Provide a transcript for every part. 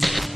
you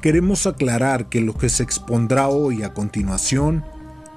Queremos aclarar que lo que se expondrá hoy a continuación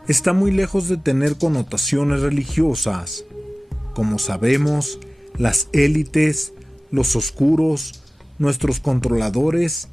está muy lejos de tener connotaciones religiosas. Como sabemos, las élites, los oscuros, nuestros controladores,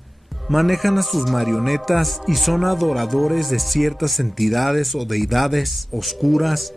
manejan a sus marionetas y son adoradores de ciertas entidades o deidades oscuras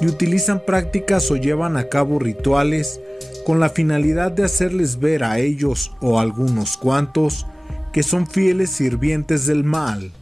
y utilizan prácticas o llevan a cabo rituales con la finalidad de hacerles ver a ellos o a algunos cuantos que son fieles sirvientes del mal,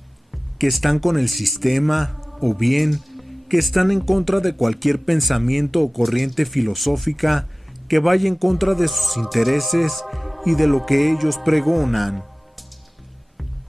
que están con el sistema o bien que están en contra de cualquier pensamiento o corriente filosófica que vaya en contra de sus intereses y de lo que ellos pregonan.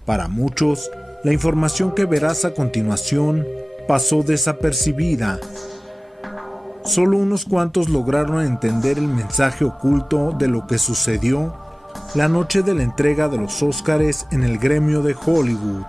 Para muchos, la información que verás a continuación pasó desapercibida. Solo unos cuantos lograron entender el mensaje oculto de lo que sucedió la noche de la entrega de los Óscares en el gremio de Hollywood.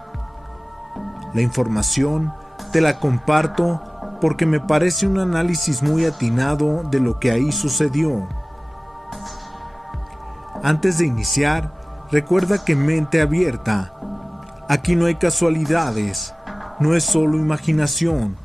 La información te la comparto porque me parece un análisis muy atinado de lo que ahí sucedió. Antes de iniciar, recuerda que mente abierta. Aquí no hay casualidades, no es solo imaginación.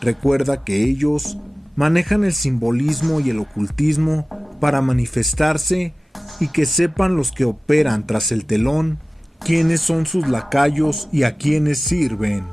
Recuerda que ellos manejan el simbolismo y el ocultismo para manifestarse y que sepan los que operan tras el telón quiénes son sus lacayos y a quiénes sirven.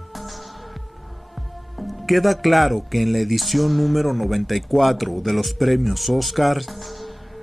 Queda claro que en la edición número 94 de los premios Oscars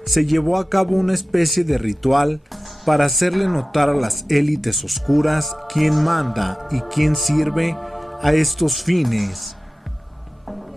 se llevó a cabo una especie de ritual para hacerle notar a las élites oscuras quién manda y quién sirve a estos fines.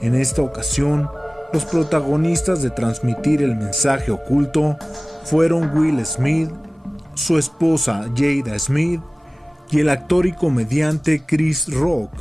En esta ocasión, los protagonistas de transmitir el mensaje oculto fueron Will Smith, su esposa Jada Smith y el actor y comediante Chris Rock.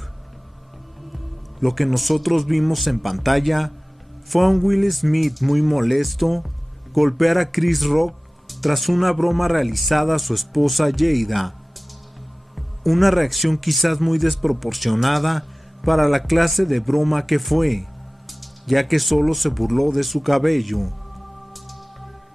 Lo que nosotros vimos en pantalla fue a un Will Smith muy molesto golpear a Chris Rock tras una broma realizada a su esposa Jada. Una reacción quizás muy desproporcionada para la clase de broma que fue, ya que solo se burló de su cabello.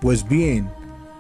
Pues bien,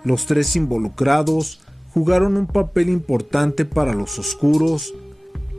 los tres involucrados jugaron un papel importante para los oscuros,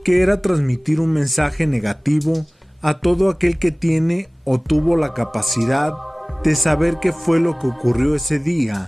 que era transmitir un mensaje negativo a todo aquel que tiene o tuvo la capacidad de saber qué fue lo que ocurrió ese día.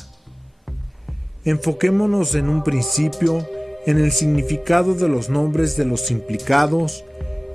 Enfoquémonos en un principio en el significado de los nombres de los implicados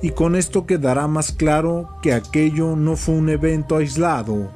y con esto quedará más claro que aquello no fue un evento aislado.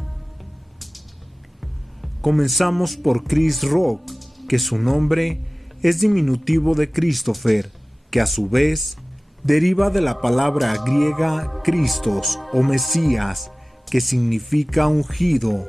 Comenzamos por Chris Rock, que su nombre es diminutivo de Christopher, que a su vez deriva de la palabra griega Christos o Mesías, que significa ungido.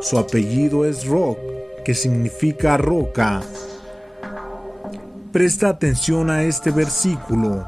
Su apellido es Rock, que significa roca. Presta atención a este versículo.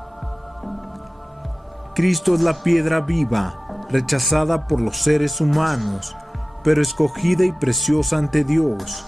Cristo es la piedra viva, rechazada por los seres humanos, pero escogida y preciosa ante Dios.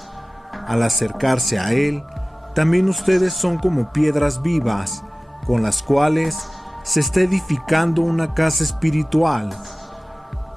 Al acercarse a Él, también ustedes son como piedras vivas, con las cuales se está edificando una casa espiritual.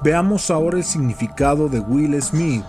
Veamos ahora el significado de Will Smith.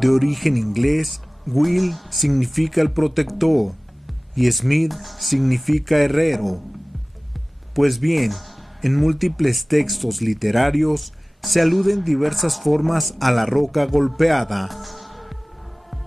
De origen inglés, Will significa el protector y Smith significa herrero. Pues bien, en múltiples textos literarios se aluden diversas formas a la roca golpeada.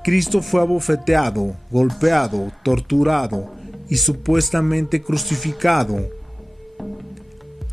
Cristo fue abofeteado, golpeado, torturado y supuestamente crucificado.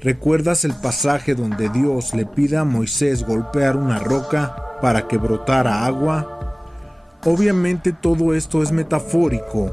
¿Recuerdas el pasaje donde Dios le pide a Moisés golpear una roca para que brotara agua? Obviamente todo esto es metafórico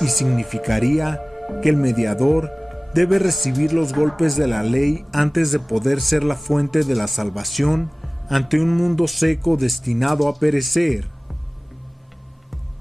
y significaría que el mediador debe recibir los golpes de la ley antes de poder ser la fuente de la salvación ante un mundo seco destinado a perecer.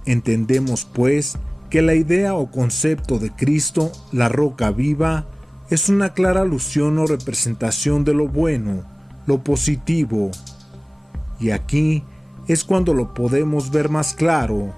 Entendemos, pues, que la idea o concepto de Cristo, la roca viva, es una clara alusión o representación de lo bueno, lo positivo. Y aquí es cuando lo podemos ver más claro.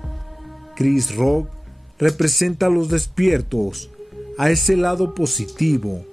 Chris Rock representa a los despiertos, a ese lado positivo,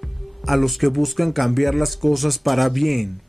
a los que buscan cambiar las cosas para bien.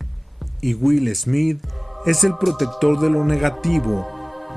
Y Will Smith es el protector de lo negativo,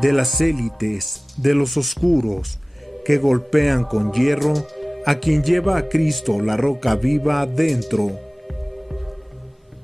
de las élites, de los oscuros, que golpean con hierro a quien lleva a Cristo la roca viva adentro.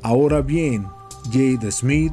Ahora bien, Jade Smith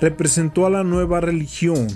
representó a la nueva religión,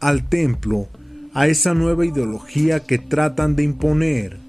al templo, a esa nueva ideología que tratan de imponer.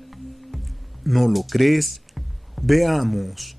¿No lo crees? Veamos.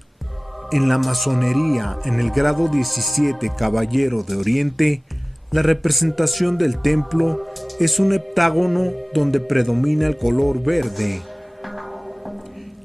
En la masonería, en el grado 17 Caballero de Oriente, la representación del templo es un heptágono donde predomina el color verde.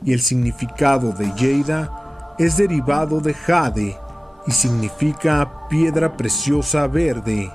Y el significado de Yeida es derivado de jade y significa piedra preciosa verde.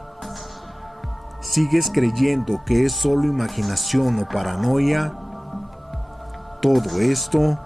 ¿Sigues creyendo que es solo imaginación o paranoia? Todo esto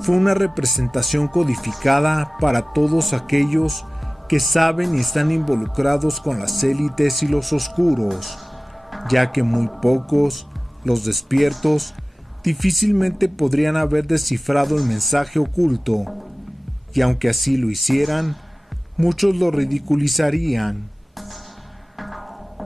fue una representación codificada para todos aquellos que saben y están involucrados con las élites y los oscuros, ya que muy pocos, los despiertos, difícilmente podrían haber descifrado el mensaje oculto, y aunque así lo hicieran, muchos lo ridiculizarían.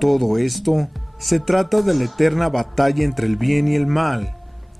Todo esto se trata de la eterna batalla entre el bien y el mal,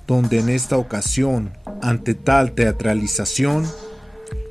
donde en esta ocasión, ante tal teatralización,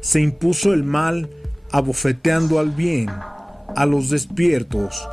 se impuso el mal abofeteando al bien, a los despiertos,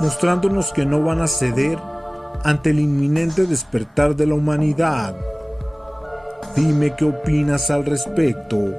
mostrándonos que no van a ceder ante el inminente despertar de la humanidad. Dime qué opinas al respecto.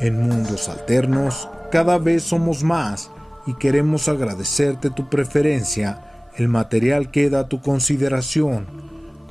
En mundos alternos, cada vez somos más y queremos agradecerte tu preferencia. El material queda a tu consideración.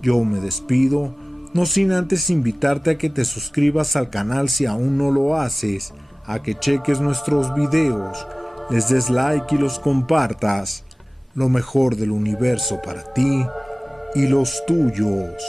Yo me despido, no sin antes invitarte a que te suscribas al canal si aún no lo haces, a que cheques nuestros videos, les des like y los compartas. Lo mejor del universo para ti y los tuyos.